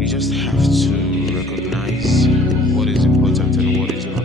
You just have to recognize what is important and what is not.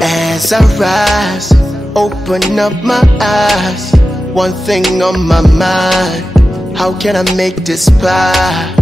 As I rise, open up my eyes. One thing on my mind how can I make this path?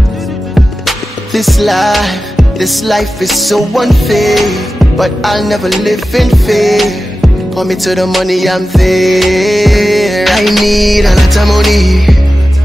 This life, this life is so unfair, but I'll never live in fear. Pour me to the money, I'm there. I need a lot of money.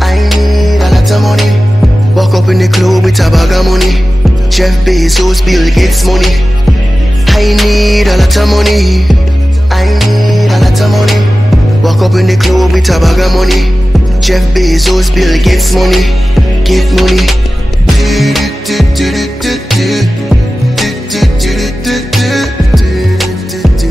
I need a lot of money. Walk up in the club with a bag of money. Jeff Bezos, Bill Gates money. I need a lot of money. I need a lot of money. Walk up in the club with a bag of money. Jeff Bezos, Bill Gates money. Get money.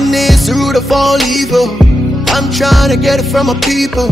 Money is the root of all evil. I'm trying to get it from my people.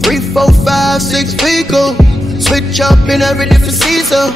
Three, four, five, six people. Switch up in every different season.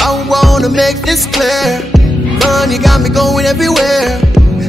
I wanna make this clear. Money got me going everywhere.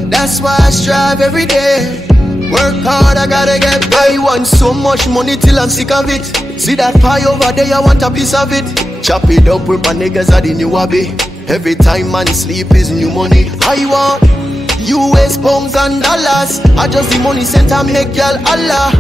That's why I strive every day. Work hard, I gotta get paid. I want so much money till I'm sick of it. See that pie over there, I want a piece of it. Chop it up with my niggas at the new hobby. Every time man sleep is new money. I want US pounds and dollars. I just the money sent I make y'all Allah.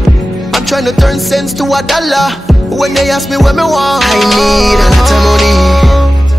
I'm trying to turn cents to a dollar. When they ask me where me want, I need a lot of money.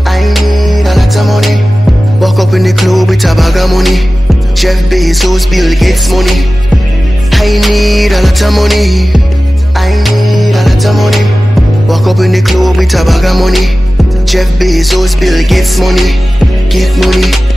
I need a lot of money. Walk up in the club with a bag of money. Jeff Bezos, Bill Gates money. I need a lot of money. I need a lot of money. Walk up in the club with a bag of money. Jeff Bezos, Bill Gates money. Get money.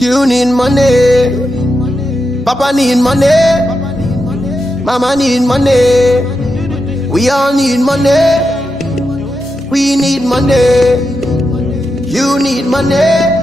You need money. Papa need money. Mama need money. We all need money. We need money. You need money.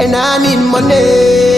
And I need money.